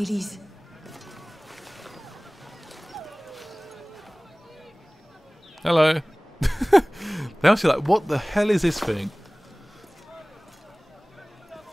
It is. Hello. They're actually like, what the hell is this thing?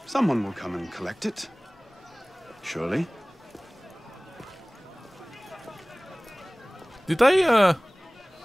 Someone will come and collect it. Surely. Did they uh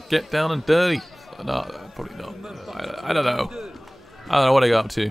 get down and dirty? No, probably not. I, I don't know. I don't know what I got up to.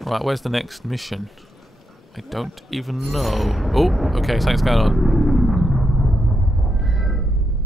Right, where's the next mission? I don't even know. Oh, okay, something's going on.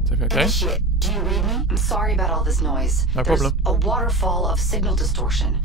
Is everything okay? Initiate. Do you read me? I'm sorry about all this noise. No There's problem. a waterfall of signal distortion.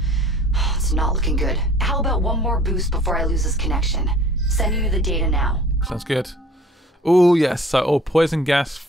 It's not looking good. How about one more boost before I lose this connection? Sending you the data now. Sounds good. Oh yes, so oh poison gas,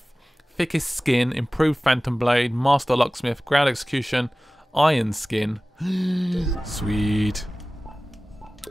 thickest skin, improved phantom blade, master locksmith, ground execution, iron skin. Sweet.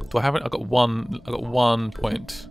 Do I have it? I got one. I got one point.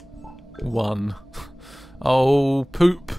One. Oh poop.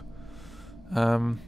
Um,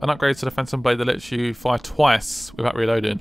an upgrade to the phantom blade that lets you fire twice without reloading.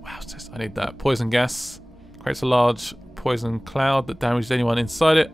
Wow, I need that. Poison gas creates a large poison cloud that damages anyone inside it.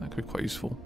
That could be quite useful.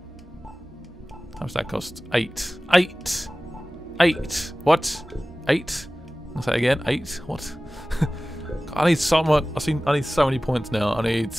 How much that cost? Eight. Eight. Eight. What? Eight? I'll say again. Eight. What? I need so much. I see. I need so many points now. I need.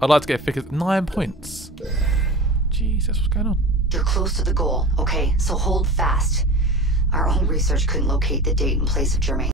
I'd like to get thicker. Nine points. Jesus, what's going on? You're close to the goal, okay? So hold fast. Our own research couldn't locate the date and place of Germain.